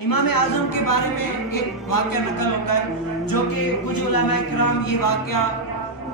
इमाम आज़म के बारे में एक वाक्य नकल होता है, जो कि कुछ कराम ये वाक्य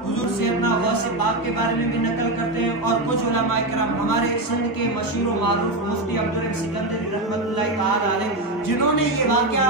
हुजूर से अपना वैसे पाक के बारे में भी नकल करते हैं, और कुछ कराम हमारे सिंध के मशहूर मारूफ मुफ्ती अब्दुल सिकंदर रहमत जिन्होंने ये वाक्य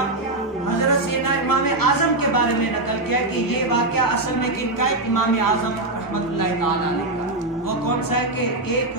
हज़रत सैना इमाम आज़म के बारे में नकल किया कि ये वाक्य असल में किनका इमाम आज़म रहमत का वो कौन सा है कि एक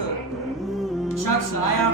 शख्स आया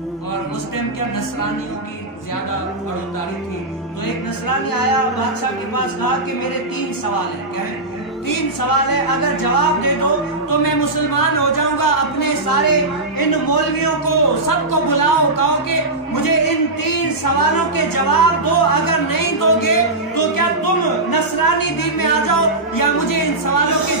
और उस टाइम क्या नसरानियों की ज़्यादा बढ़ोतरी थी? तो एक नसरानी आया और बादशाह के पास कहा कि मेरे तीन सवाल है। क्या है तीन सवाल है। अगर जवाब दे दो तो मैं मुसलमान हो जाऊँगा। अपने सारे इन मौलवियों को, सबको बुलाओ, कहो कि मुझे इन तीन सवालों के जवाब दो। अगर नहीं दोगे तो क्या तुम नसरानी दिन में आ जाओ या मुझे इन सवालों के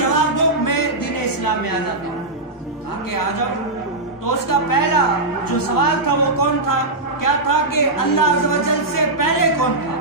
जवाब दो? मैं दिन इस्लाम में आ जाता हूँ। आके आ जाओ। उसका पहला जो सवाल था वो कौन था? क्या था कि अल्लाह से पहले कौन था?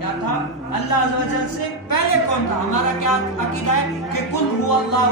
क्या था? अल्लाह से पहले कौन था? हमारा क्या अकीदा है कि कुल हुआ अल्लाह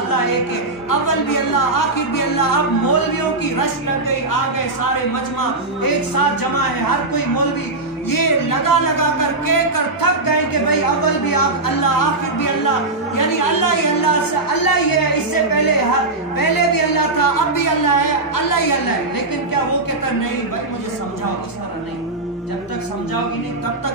अल्लाह एक है। अव्वल भी अल्लाह, आखिर भी अल्लाह। अब मौलवियों की रश लग गई, आ गए सारे मजमा। एक साथ जमा है हर कोई मौलवी। ये लगा लगा कर कह कर थक गए कि भाई अव्वल भी आप अल्लाह, आखिर भी अल्लाह। यानी अल्लाह ही अल्लाह से, अल्लाह ही है, इससे पहले हर, पहले भी अल्लाह था, अब भी अल्लाह है। अल्लाह ही है लेकिन क्या वो कहता है, नहीं भाई, मुझे समझाओ, इस तरह नहीं। जब तक समझाओगी नहीं, तब तक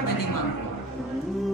मैं नहीं मानता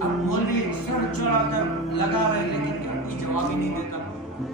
अब मौलवी सर चढ़ा कर लगा रहे, लेकिन कोई जवाब ही नहीं देता।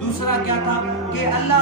दूसरा क्या था कि अल्लाह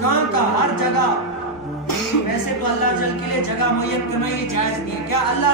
कहाँ का हर जगह, वैसे तो अल्लाह जल के लिए जगह मुहैया करना ये जायज़ नहीं है। क्या अल्लाह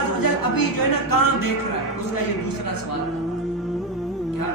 अभी जो है ना, कहाँ देख रहा है? उसका ये दूसरा सवाल। क्या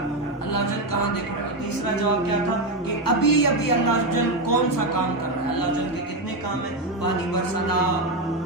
अल्लाह जल कहाँ देख रहा है? तीसरा जवाब क्या था? कि अभी अभी अल्लाह जल कौन सा काम कर रहा है? अल्लाह जल के कितने काम है? पानी बरसाना,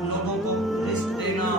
लोगों को रिस्क देना,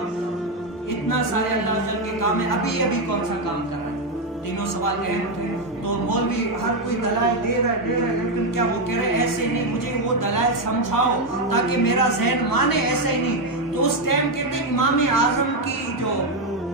इतना सारे अल्लाह जल के काम है। अभी अभी कौन सा काम कर रहा है? तीनों सवाल अहम थे। तो मौलवी, हर कोई दलाल दे रहा है, दे रहा है, लेकिन क्या वो कह रहे हैं, ऐसे नहीं, मुझे वो दलाल समझाओ, ताकि मेरा जहन माने, ऐसे ही नहीं। तो उस टाइम कहते इमाम आज़म की जो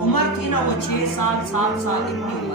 उम्र थी ना, वो छह साल, सात साल इतनी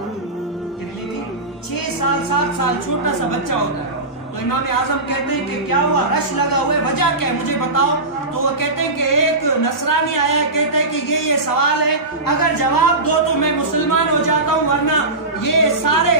साल सात साल छोटा सा बच्चा होता है। तो इमाम आज़म कहते हैं कि क्या हुआ? रश लगा हुआ वजह क्या है? मुझे बताओ। तो वो कहते हैं कि एक नसरानी आया कहते हैं कि ये ये सवाल है। अगर जवाब दो तो मैं मुसलमान हो जाता हूँ, वरना ये सारे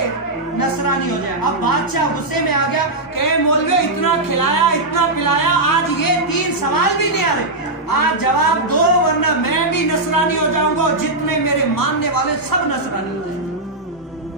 नसरानी हो जाए। अब बादशाह गुस्से में आ गया कि मौलवी, इतना खिलाया, इतना पिलाया, आज ये तीन सवाल भी नहीं आ रहे। आज जवाब दो, वरना मैं भी नसरानी हो जाऊँगा जितने मेरे मानने वाले सब नसरानी हो जाएँगे।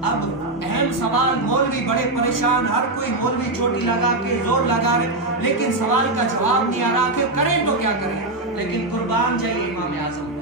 अब अहम सवाल मौलवी बड़े परेशान, हर कोई मौलवी चोटी लगा के, ज़ोर लगा रहे, लेकिन सवाल का जवाब नहीं आ रहा आखिर करें तो क्या करें? लेकिन कुर्बान जाइए इमाम आज़म।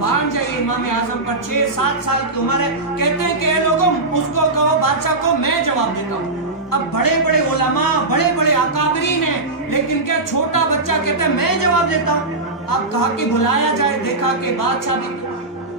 मान जाइए? इमाम आज़म पर छह, सात साल की उम्र है। कहते हैं कि लोगों, उसको कहो, बादशाह को मैं जवाब देता हूँ। अब बड़े बड़े ओलमा बड़े बड़े अकाबरीन है, लेकिन क्या छोटा बच्चा कहते हैं, मैं जवाब देता हूँ? अब कहा कि, बुलाया जाए, देखा कि बादशाह भी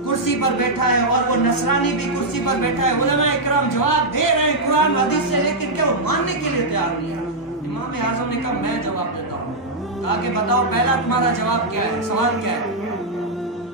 कुर्सी पर बैठा है और वो नसरानी भी कुर्सी पर बैठा है। उलमा इकराम जवाब दे रहे हैं कुरान हदीस से, लेकिन क्या वो मानने के लिए तैयार नहीं है? इमाम आज़म ने कहा, मैं जवाब देता हूँ। आगे बताओ, पहला तुम्हारा जवाब क्या है? सवाल क्या है?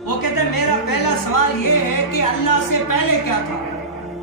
वो कहते हैं, मेरा पहला सवाल ये है कि अल्लाह से पहले क्या था?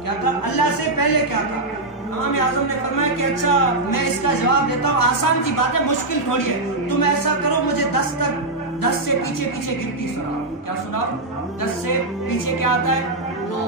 क्या था? अल्लाह से पहले क्या था? इमाम आज़म ने फरमाया कि अच्छा मैं इसका जवाब देता हूँ। आसान की बात है, मुश्किल थोड़ी है। तुम ऐसा करो, मुझे दस तक दस से पीछे पीछे गिनती सुनाओ क्या सुनाओ दस से पीछे क्या आता है नौ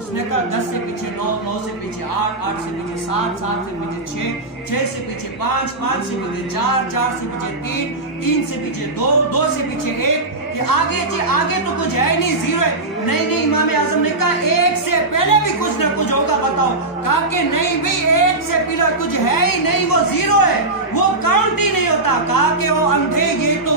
उसने कहा दस से पीछे नौ नौ से पीछे आठ आठ से पीछे सात सात से पीछे छह छह से पीछे पाँच पाँच से पीछे चार चार से पीछे तीन तीन से पीछे दो दो से पीछे एक कि आगे जी, आगे तो कुछ है नहीं, ज़ीरो है। नहीं नहीं, इमाम आज़म ने कहा, एक से पहले भी कुछ ना कुछ होगा, बताओ। कहा कि नहीं भी, एक से पहले कुछ है ही नहीं, वो ज़ीरो है। वो काउंट ही नहीं होता। कहा कि वो अंधे, ये तो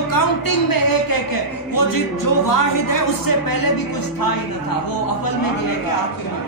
काउंटिंग में एक एक है। वो जो वाहिद है, उससे पहले भी कुछ था ही नहीं था। वो अफल में भी है कि आखिर में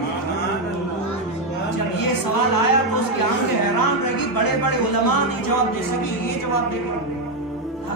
जब ये सवाल आया तो उसकी आँखें हैरान रहेगी बड़े बड़े उलमा नहीं जवाब दे सके ये जवाब देखो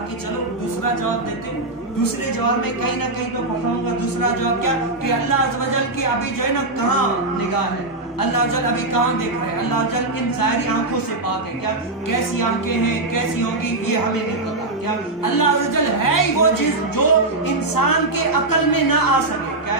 कि चलो, दूसरा जवाब देते दूसरे जवाब में कहीं ना कहीं तो पकड़ूँगा, दूसरा जवाब क्या? कि अल्लाह अजल की अभी जो है ना, कहाँ निगाह है? अल्लाह जल अभी कहाँ देख रहे हैं? अल्लाह जल इन जाहरी आँखों से पाक है क्या? कैसी आँखें हैं, कैसी होगी, ये हमें नहीं पता क्या? अल्लाह जल है ही वो चीज़ जो इंसान के अकल में ना आ सके क्या?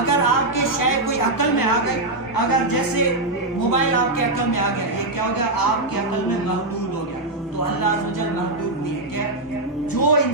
अगर आपके शय कोई अकल में आ गए, अगर जैसे मोबाइल आपके अकल में आ गया, ये क्या हो गया? आपके अकल में महदूद हो गया। तो अल्लाह जल महदूद नहीं है।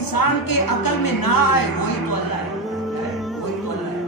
इंसान के अकल में ना आए, वही तो अल्लाह है। वही तो अल्लाह है।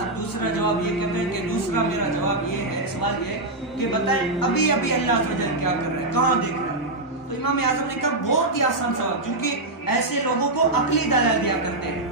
अब दूसरा जवाब ये कहते हैं कि दूसरा मेरा जवाब ये है, सवाल ये कि बताएँ, अभी अभी अल्लाह क्या कर रहे हैं, कहाँ देख रहे हैं? तो इमाम आज़म ने कहा, बहुत ही आसान सवाल, क्योंकि ऐसे लोगों को अकली दलाल दिया करते हैं।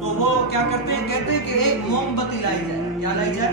तो वो क्या करते हैं, कहते हैं कि एक मोमबत्ती लाई जाए। क्या लाई जाए?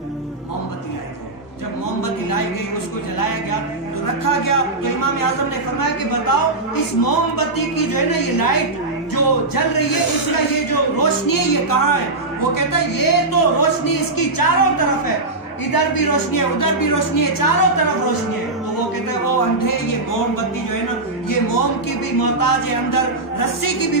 मोमबत्ती लाई जाए। जब मोमबत्ती लाई गई, उसको जलाया गया रखा गया। तो इमाम आज़म ने फरमाया कि बताओ, इस मोमबत्ती की जो है ना ये लाइट जो जल रही है इसका ये जो रोशनी है, ये कहाँ है? वो कहता है, ये तो रोशनी इसकी चारों तरफ़ है। इधर भी रोशनी है, उधर भी रोशनी है, चारों तरफ़ रोशनी है। तो वो कहते हैं, वो अंधे ये मोमबत्ती जो है ना, ये मोम की भी मोहताज है, अंदर रस्सी की भी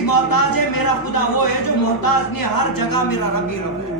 मोहताज है। मेरा खुदा वो है जो मोहताज ने हर जगह मेरा रबी रब है।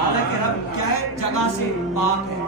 हालाँकि रब क्या है? जगह से पाक है।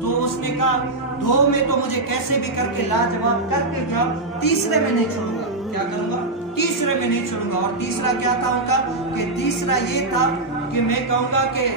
तो उसने कहा दो में तो मुझे कैसे भी करके लाजवाब करके क्या? तीसरे में नहीं छोड़ूँगा। क्या करूँगा? तीसरे में नहीं छोड़ूँगा। और तीसरा क्या था उनका? कि तीसरा ये था कि मैं कहूँगा कि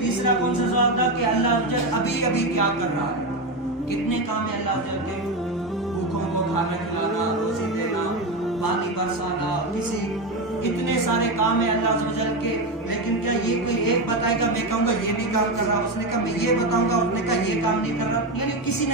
तीसरा कौन सा सवाल था कि अल्लाह अभी अभी क्या कर रहा है? कितने काम है अल्लाह के? भूखों को खाना खिलाना, रोजी देना, पानी बरसाना, किसी इतने सारे काम है अल्लाह के? लेकिन क्या ये कोई एक बताएगा, मैं कहूँगा, ये नहीं काम कर रहा उसने कहा, मैं ये बताऊँगा, उसने कहा, ये काम नहीं कर रहा यानी किसी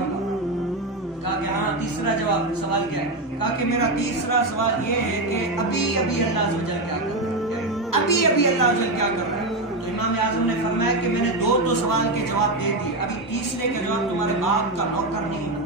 किसी कहा कि हाँ तीसरा जवाब, सवाल क्या है? कहा कि, मेरा तीसरा सवाल ये है कि अभी अभी अल्लाह क्या कर रहा है? अभी अभी अल्लाह क्या कर रहा है? तो इमाम आज़म ने फरमाया कि, मैंने दो दो सवाल के जवाब दे दिए। अभी तीसरे के जवाब तुम्हारे बाप का नौकर नहीं होना।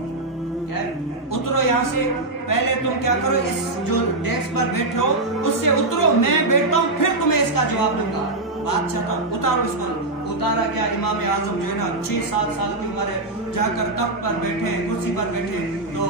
उतरो यहाँ से, पहले तुम क्या करो, इस जो डेस्क पर बैठे हो उससे उतरो, मैं बैठता हूँ, फिर तुम्हें इसका जवाब दूँगा। बात चाहता उतारो इसको उतारा गया इमाम आज़म जो है ना छह सात साल की उम्र है जाकर तख्त पर बैठे कुर्सी पर बैठे तो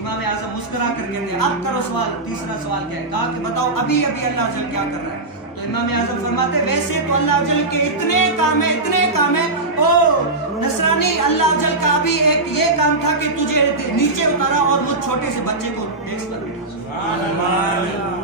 इमाम आज़म मुस्कुरा कर कहते अब करो सवाल तीसरा सवाल क्या है? कहा कि बताओ अभी अभी अल्लाह जल क्या कर रहा है? तो इमाम आज़म फरमाते वैसे तो अल्लाह जल के इतने काम है इतने काम है ओ नसरानी अल्लाह जल का अभी एक ये काम था कि तुझे नीचे उतारा और मुझ छोटे से बच्चे को डेस्क पर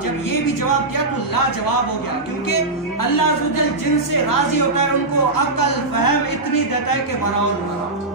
जब ये भी जवाब दिया तो लाजवाब हो गया क्योंकि अल्लाह जिनसे राज़ी होता है, उनको अकल, फहम इतनी देता है कि बराबर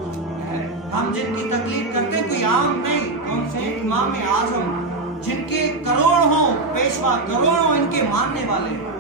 हम जिनकी तकलीफ़ करते हैं, कोई आम नहीं, कौन से इमाम आज़म जिनके करोड़ हो, पेशवा करोड़ों इनके मानने वाले।